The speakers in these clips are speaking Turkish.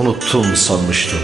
Unuttum sanmıştım.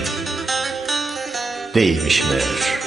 Değilmiş meğer.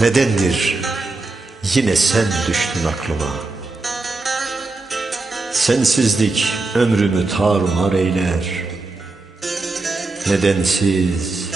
Nedendir yine sen düştün aklıma. Sensizlik ömrümü tarumar eyler. Nedensiz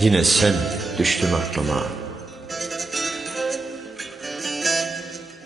yine sen düştün aklıma.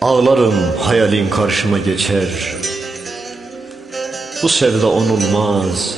Ağlarım hayalin karşıma geçer. Bu sevda onulmaz.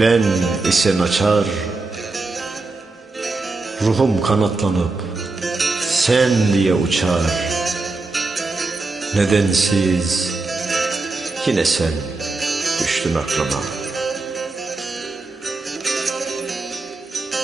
Ben ise açar. Ruhum kanatlanıp sen diye uçar. Nedensiz yine sen düştün aklıma.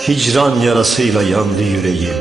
Hicran yarasıyla yandı yüreğim.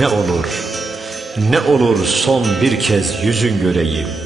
Ne olur, ne olur son bir kez yüzün göreyim.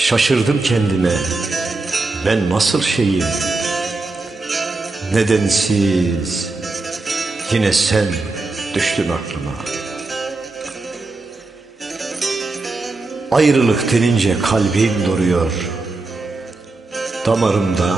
Şaşırdım kendime, ben nasıl şeyim? Nedensiz, yine sen düştün aklıma. Ayrılık denince kalbim duruyor. Damarımda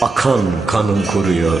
akan kanım kuruyor.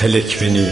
Felek beni,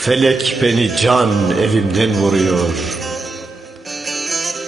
felek beni can evimden vuruyor.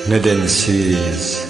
Nedensiz,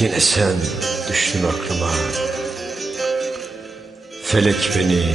yine sen düştün aklıma. Felek beni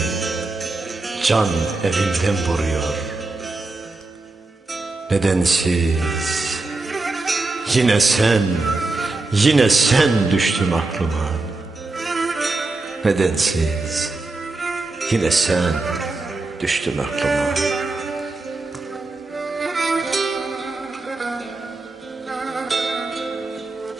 can evimden vuruyor. Nedensiz, yine sen, yine sen düştün aklıma. Nedensiz, yine sen düştün aklıma.